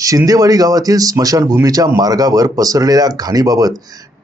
शिंदेवाडी गावातील स्मशानभूमीच्या मार्गावर पसरलेल्या घाणीबाबत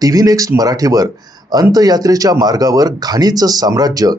टी व्ही नेक्स्ट मराठीवर अंतयात्रेच्या मार्गावर घाणीचं साम्राज्य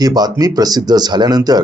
ही बातमी प्रसिद्ध झाल्यानंतर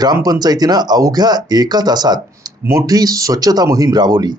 ग्रामपंचायतीनं अवघ्या एका तासात मोठी स्वच्छता मोहीम राबवली.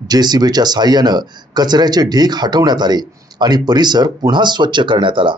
जे सी बीच्या सहाय्यानं कचऱ्याचे ढीग हटवण्यात आले आणि परिसर पुन्हा स्वच्छ करण्यात आला.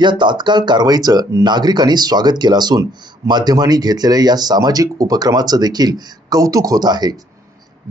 या तात्काळ कारवाईचं नागरिकांनी स्वागत केलं असून माध्यमांनी घेतलेल्या या सामाजिक उपक्रमाचं देखील कौतुक होत आहे.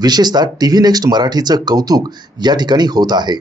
विशेषतः टी व्ही नेक्स्ट मराठीचं कौतुक या ठिकाणी होत आहे.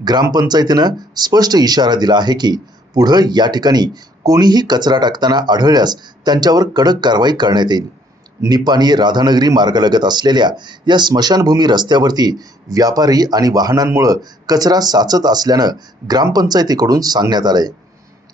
ग्रामपंचायतीनं स्पष्ट इशारा दिला आहे की पुढं या ठिकाणी कोणीही कचरा टाकताना आढळल्यास त्यांच्यावर कडक कारवाई करण्यात येईल. निपाणी राधानगरी मार्गालगत असलेल्या या स्मशानभूमी रस्त्यावरती व्यापारी आणि वाहनांमुळं कचरा साचत असल्यानं ग्रामपंचायतीकडून सांगण्यात आलंय.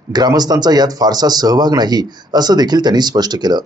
ग्रामस्थांचा यात फारसा सहभाग नाही असं देखील त्यांनी स्पष्ट केलं.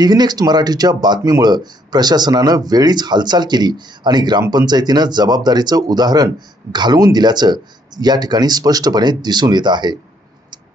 टी व्ही नेक्स्ट मराठीच्या बातमीमुळं प्रशासनानं वेळीच हालचाल केली आणि ग्रामपंचायतीनं जबाबदारीचं उदाहरण घालवून दिल्याचं या ठिकाणी स्पष्टपणे दिसून येत आहे.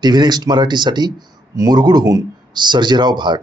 टी व्ही नेक्स्ट मराठीसाठी मुरगुडहून सर्जेराव भाट.